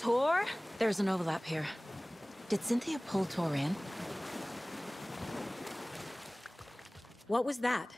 Tor? There's an overlap here. Did Cynthia pull Tor in? What was that?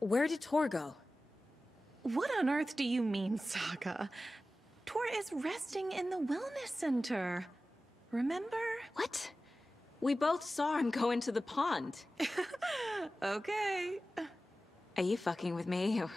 Where did Tor go? What on earth do you mean, Saga? Tor is resting in the wellness center. Remember? What? We both saw him go into the pond. Okay. Are you fucking with me, or...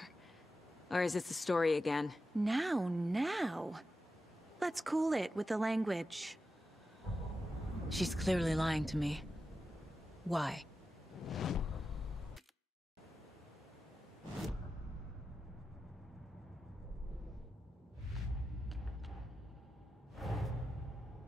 Or is this a story again? Now, now. Let's cool it with the language. She's clearly lying to me. Why?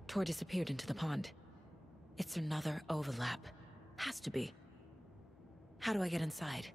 Tor disappeared into the pond. It's another overlap. Has to be. How do I get inside?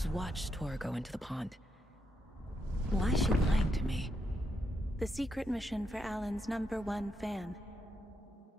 Rose watched Tor go into the pond. Why is she lying to me? The secret mission for Alan's number one fan.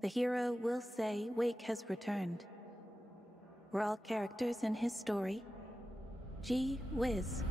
The hero will say Wake has returned. We're all characters in his story. Gee whiz.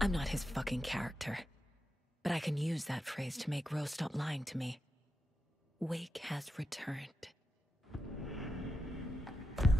I'm not his fucking character. But I can use that phrase to make Rose stop lying to me. Wake has returned.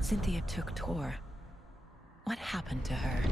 Cynthia took Tor. What happened to her?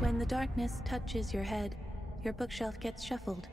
When the darkness touches your head, your bookshelf gets shuffled.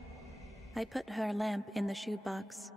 I put her lamp in the shoebox.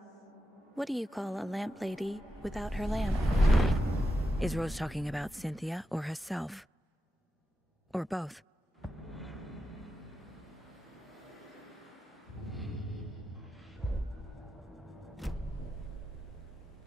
What do you call a lamp lady without her lamp? Is Rose talking about Cynthia or herself? Or both?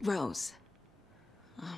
Rose. Um.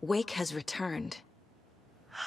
Wake has returned.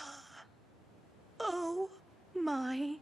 Oh my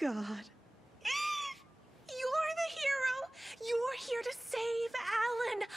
god. You're the hero! You're here to save Alan!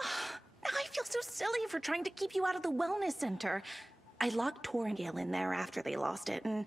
I feel so silly for trying to keep you out of the wellness center. I locked Torringale in there after they lost it, and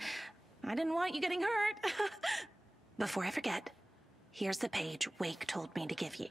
I didn't want you getting hurt. Before I forget, here's the page Wake told me to give you.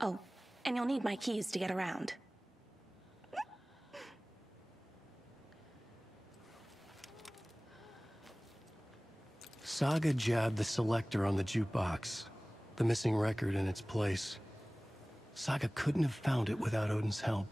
Oh, and you'll need my keys to get around. Saga jabbed the selector on the jukebox, the missing record in its place. Saga couldn't have found it without Odin's help.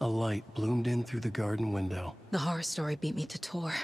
A light bloomed in through the garden window. The horror story beat me to Tor.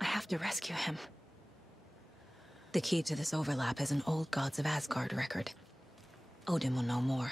I have to rescue him. The key to this overlap is an old Gods of Asgard record. Odin will know more.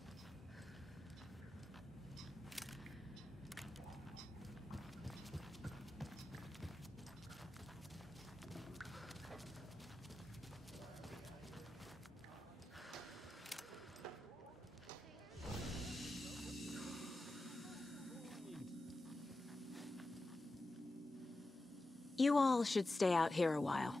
You all should stay out here a while.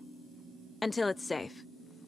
Until it's safe.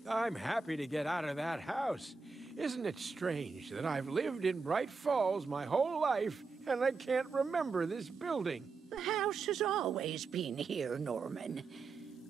I'm happy to get out of that house. Isn't it strange that I've lived in Bright Falls my whole life and I can't remember this building? The house has always been here, Norman.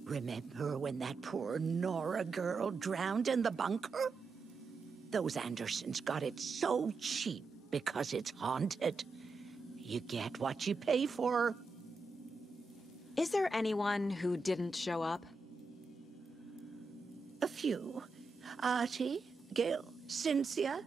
Remember when that poor Nora girl drowned in the bunker? Those Andersons got it so cheap because it's haunted. You get what you pay for. Is there anyone who didn't show up? A few. Artie, Gil, Cynthia.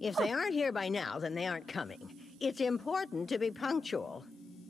If they oh. aren't here by now, then they aren't coming. It's important to be punctual.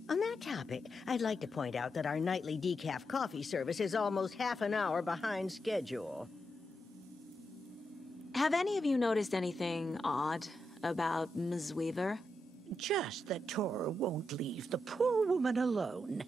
On that topic, I'd like to point out that our nightly decaf coffee service is almost half an hour behind schedule. Have any of you noticed anything odd about Ms. Weaver? Just that Tor won't leave the poor woman alone.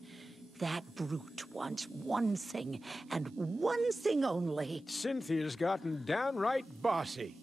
That brute wants one thing, and one thing only. Cynthia's gotten downright bossy.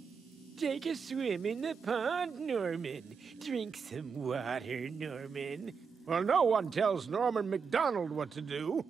take a swim in the pond, Norman. Drink some water, Norman. Well, no one tells Norman MacDonald what to do.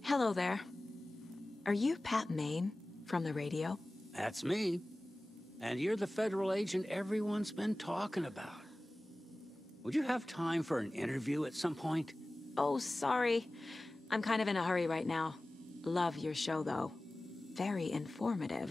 Hello there. Are you Pat Maine from the radio? That's me. And you're the federal agent everyone's been talking about. Would you have time for an interview at some point? Oh, sorry. I'm kind of in a hurry right now. Love your show, though. Very informative.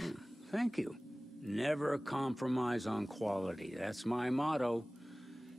Thank you. Never compromise on quality. That's my motto.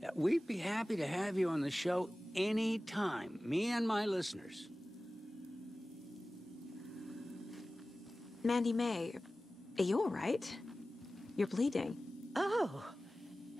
Uh, We'd be happy to have you on the show anytime, me and my listeners. Mandy May, are you alright? You're bleeding. Oh,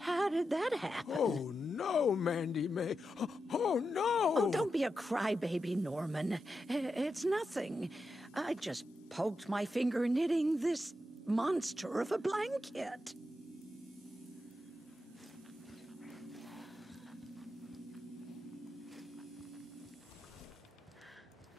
how did that happen? Oh, no, Mandy May. Oh, oh, no! Oh, don't be a crybaby, Norman. It's nothing. I just poked my finger knitting this monster of a blanket.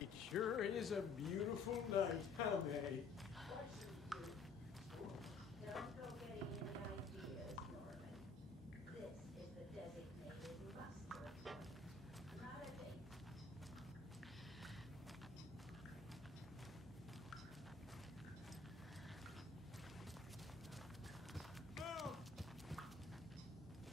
It sure is a beautiful night, huh, May?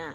Nah.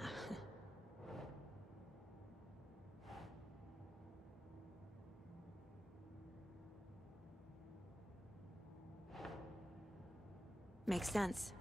Makes sense.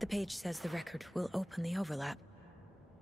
The page says the record will open the overlap.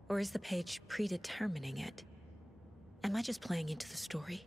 Or is the page predetermining it? Am I just playing into the story?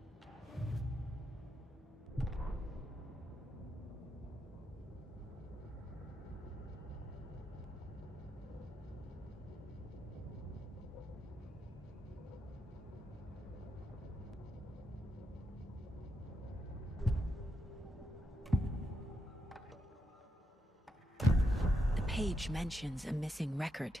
Page mentions a missing record.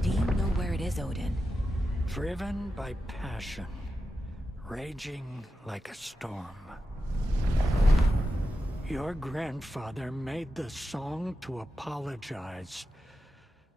Do you know where it is, Odin? Driven by passion, raging like a storm. Your grandfather made the song to apologize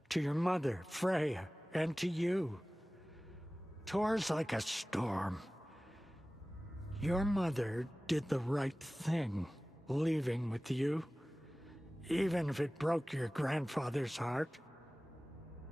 to your mother, Freya, and to you. Tours like a storm. Your mother did the right thing, leaving with you, even if it broke your grandfather's heart.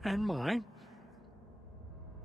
And mine.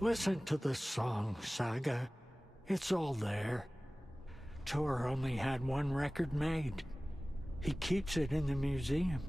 Listen to the song, Saga. It's all there. Tor only had one record made. He keeps it in the museum.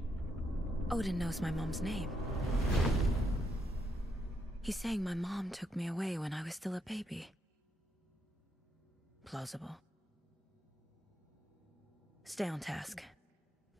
Odin knows my mom's name. He's saying my mom took me away when I was still a baby. Plausible. Stay on task.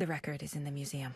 The record is in the museum.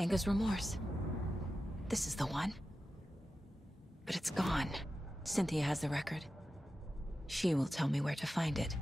Anger's Remorse. This is the one. But it's gone. Cynthia has the record. She will tell me where to find it.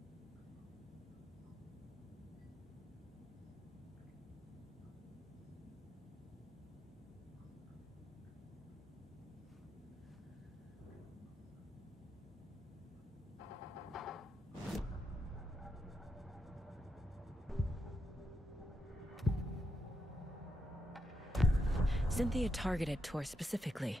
Cynthia targeted Tor specifically.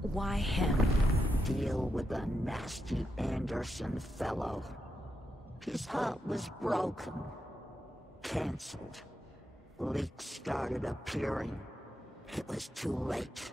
Why him? Deal with the nasty Anderson fellow. His heart was broken. Cancelled. Leaks started appearing. It was too late.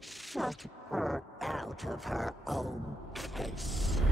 Shut her out of her own case.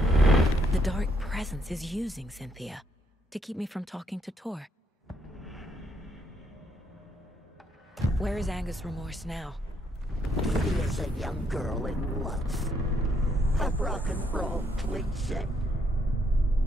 The Dark Presence is using Cynthia to keep me from talking to Tor. Where is Anger's Remorse now? He is a young girl in love. A rock and roll pleasing.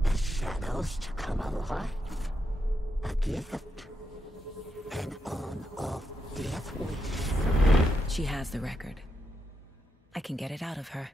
The shadows to come alive. A gift. An on-off death wish. She has the record. I can get it out of her.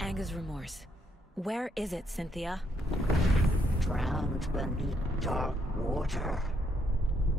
Anger's Remorse. Where is it, Cynthia? Drowned beneath dark water.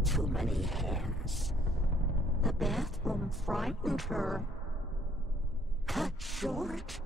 Too many hands. The bathroom frightened her. Cut short.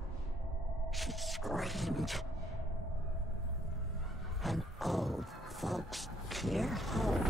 She screamed. An old folks care home.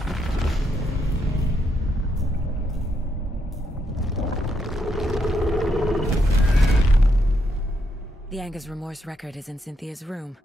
The Anger's Remorse record is in Cynthia's room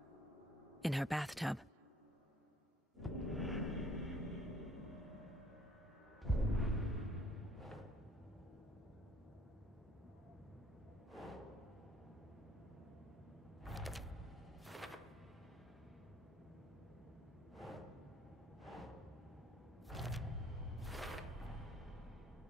in her bathtub.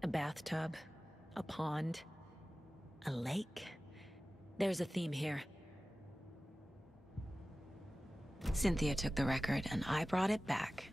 A bathtub, a pond, a lake. There's a theme here. Cynthia took the record, and I brought it back.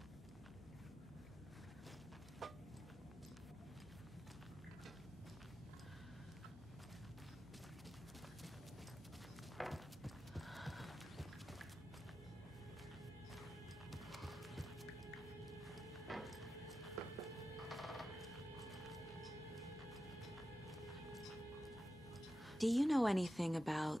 Do you know anything about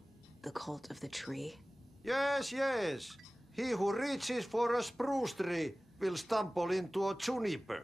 cult of the tree? Yes, yes. He who reaches for a spruce tree will stumble into a juniper.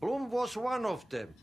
Bloom was one of them.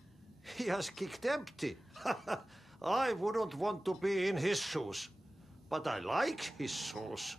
He has kicked empty. I wouldn't want to be in his shoes. But I like his shoes.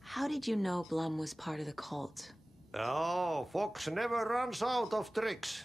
How did you know Blum was part of the cult? Oh, Fox never runs out of tricks.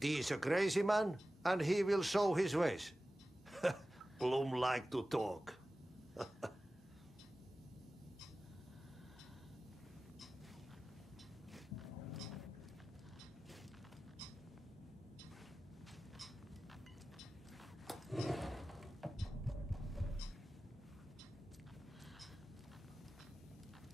He's a crazy man, and he will show his ways. Bloom like to talk.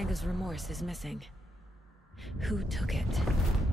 Anger's remorse is missing. Who took it?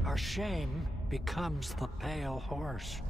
Our shame becomes the pale horse.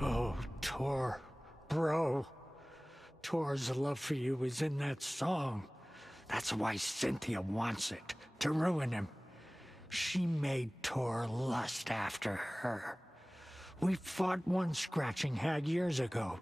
Oh, Tor. Bro. Tor's love for you is in that song. That's why Cynthia wants it, to ruin him. She made Tor lust after her. We fought one scratching hag years ago.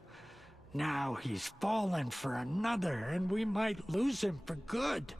Now he's fallen for another, and we might lose him for good.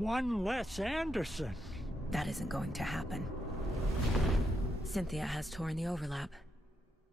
One less Anderson. That isn't going to happen. Cynthia has torn the overlap.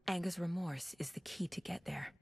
Anger's remorse is the key to get there.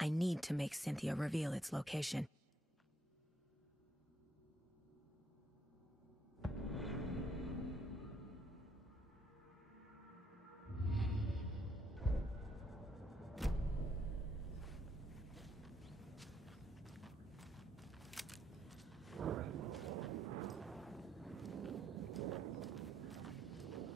I need to make Cynthia reveal its location.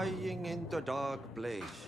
Crying in the dark place.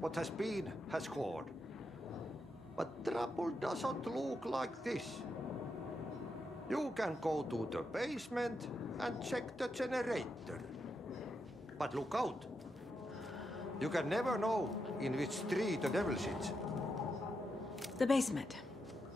What has been has gone. But trouble doesn't look like this. You can go to the basement and check the generator. But look out. You can never know in which tree the devil sits. The basement.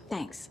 Thanks.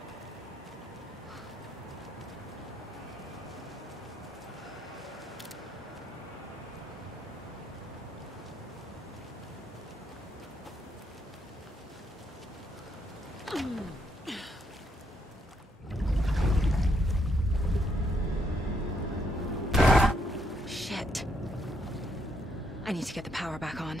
Power back on.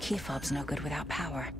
Key fob's no good without power.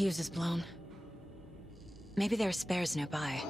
Fuse is blown. Maybe there are spares nearby.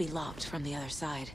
Be locked from the other side.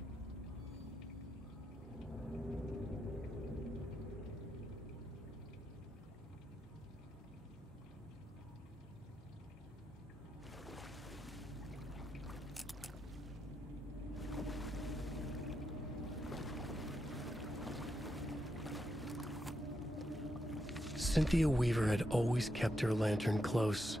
Cynthia Weaver had always kept her lantern close.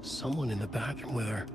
Someone in the bathroom with her.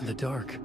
In the dark.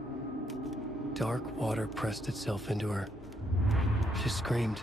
Dark water pressed itself into her. She screamed.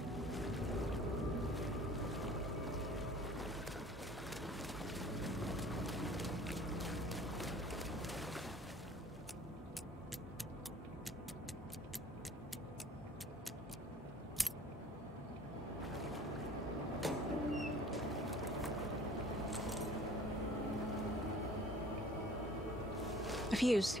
Fuse.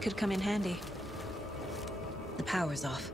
Could come in handy. The power's off.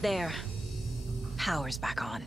There. Power's back on.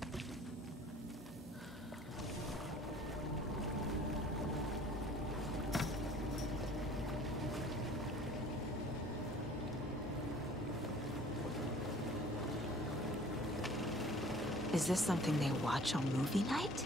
Is this something they watch on movie night?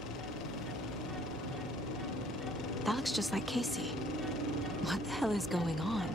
That looks just like Casey. What the hell is going on?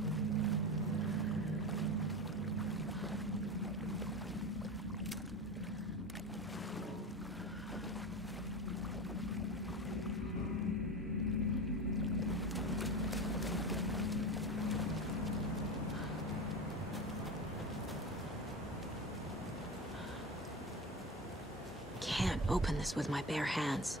open this with my bare hands.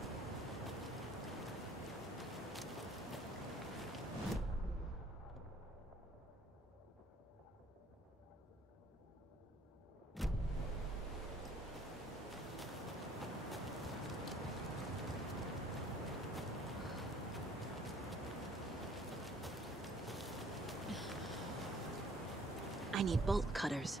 I need bolt cutters.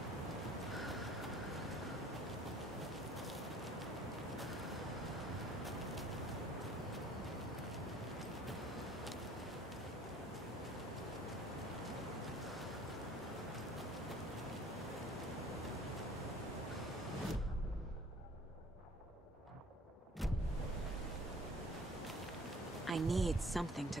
I need something to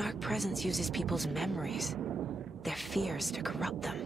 Dark Presence uses people's memories, their fears to corrupt them.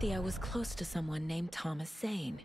Cynthia was close to someone named Thomas Zane.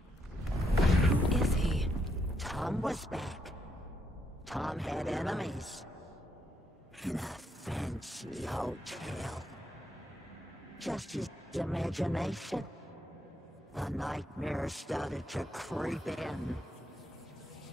Who is he? Tom was back. Tom had enemies. In a fancy hotel. Just his imagination. The nightmare started to creep in.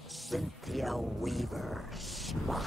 Cynthia Weaver smiled.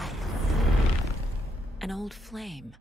An old flame.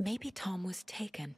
Maybe Tom was taken.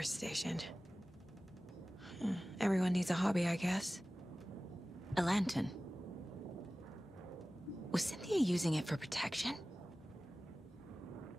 Power station. Everyone needs a hobby, I guess. A lantern. Was Cynthia using it for protection?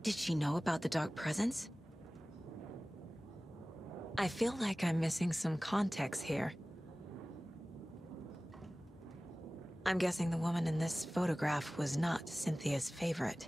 Did she know about the dark presence? I feel like I'm missing some context here. I'm guessing the woman in this photograph was not Cynthia's favorite.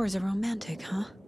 Tor's a romantic, huh?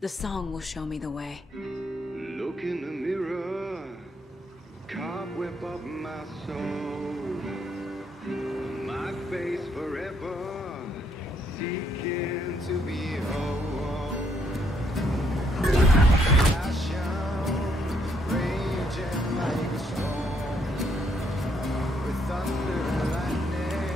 The song will show me the way.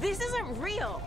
This isn't real.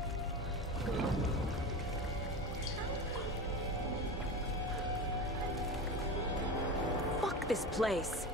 Fuck this place.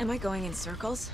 Am I going in circles?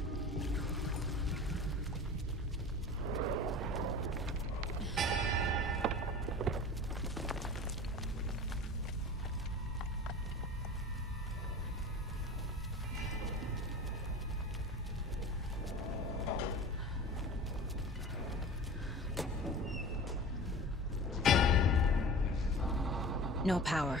No power.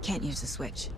Can't use the switch.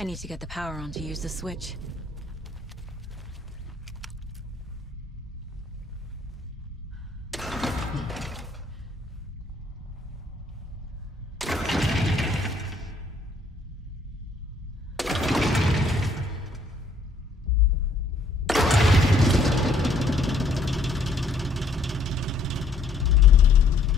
I need to get the power on to use the switch.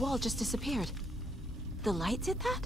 Wall just disappeared. The light did that?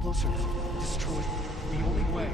Closer. Destroy. The only way.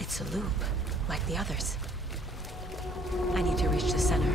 It's a loop, like the others. I need to reach the center.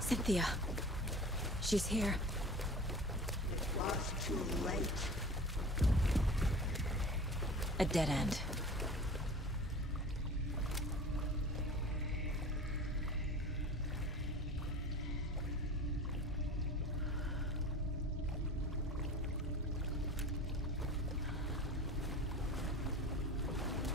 Cynthia. She's here. It was too late. A dead end.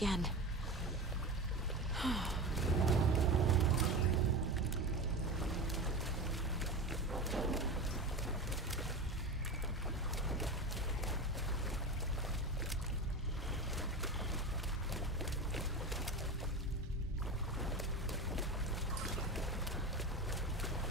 Again.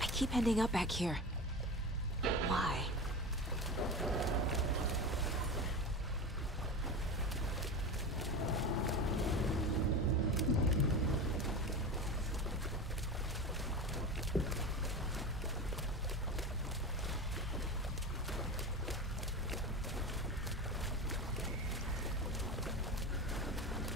I keep ending up back here.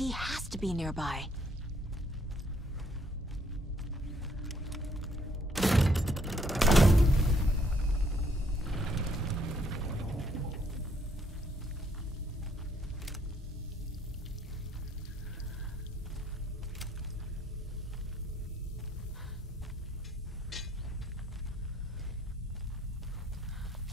Key has to be nearby.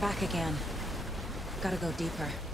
Back again. Gotta go deeper.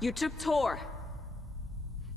You took Tor.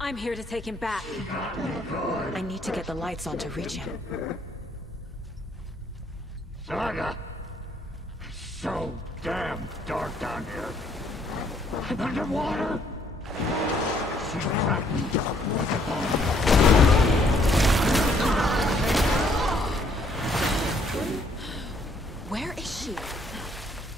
I'm here to take him back. I need to get the lights on to reach him.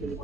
She's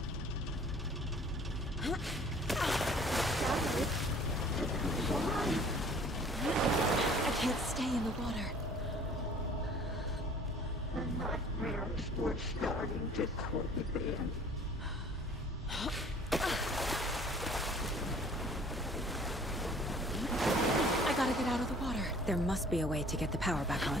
There must be a way to get the power back on.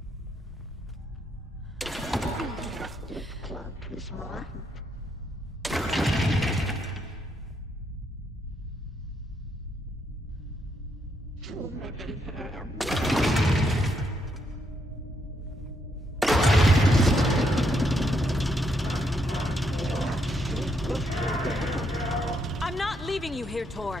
here, Tor.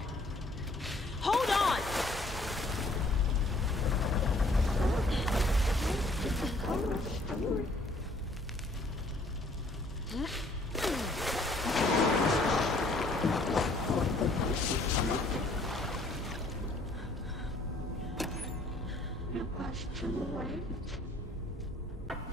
Hold on!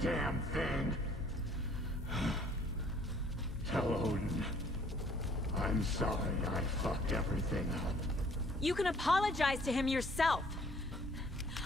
Damn thing. Tell Odin. I'm sorry I fucked everything up. You can apologize to him yourself.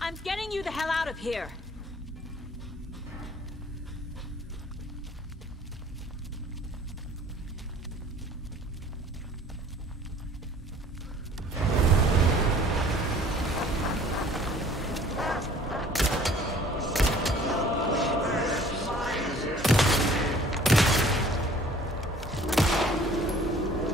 I'm getting you the hell out of here.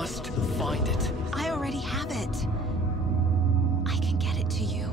Must find it. I already have it. I can get it to you.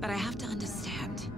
But I have to understand.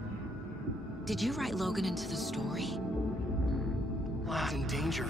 Did you write Logan into the story? Lad's in danger.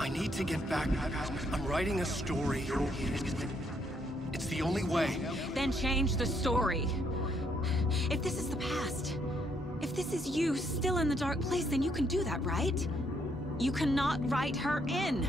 I need to get back. I'm writing a story. It's the only way. Then change the story. If this is the past, if this is you still in the dark place, then you can do that, right? You cannot write her in.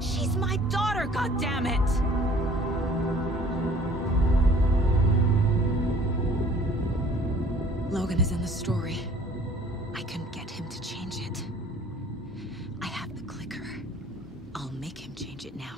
She's my daughter, goddammit! Logan is in the story. I can get him to change it. I have the clicker. I'll make him change it now.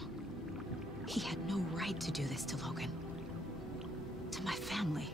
He had no right to do this to Logan. To my family.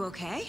You okay?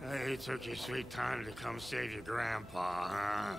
Hey, you took your sweet time to come save your grandpa, huh?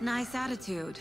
Nice attitude.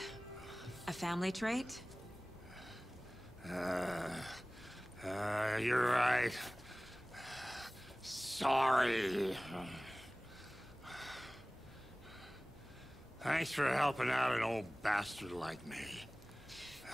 A family trait? Uh, you're right. Sorry. Thanks for helping out an old bastard like me.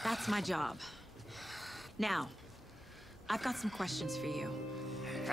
That's my job. Now, I've got some questions for you.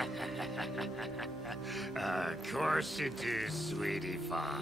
of course you do, sweetie pie.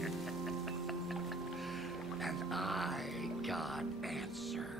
and I got answers.